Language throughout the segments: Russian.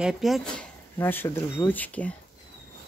И опять наши дружочки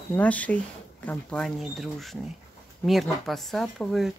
нашей компании дружной. Мирно посапывают,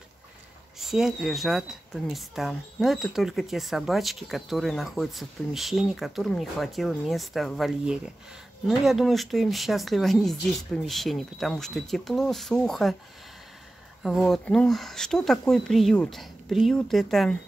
все лежат по местам. Но это только те собачки, которые находятся в помещении, которым не хватило места в вольере. Но я думаю, что им счастливы они здесь в помещении, потому что тепло, сухо. Вот. Ну, что такое приют? Приют – это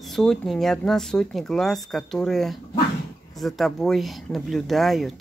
сотни, не одна сотня глаз, которые за тобой наблюдают,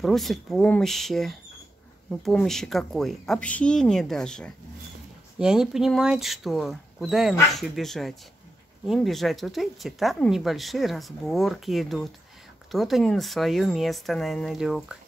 просят помощи. Ну, помощи какой? Общение даже. И они понимают, что куда им еще бежать. Им бежать, вот видите, там небольшие разборки идут. Кто-то не на свое место, наверное, лег.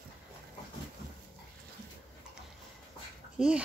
И,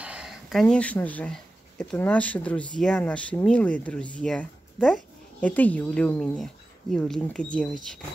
конечно же, это наши друзья, наши милые друзья. Да? Это Юля у меня. Юленька, девочка.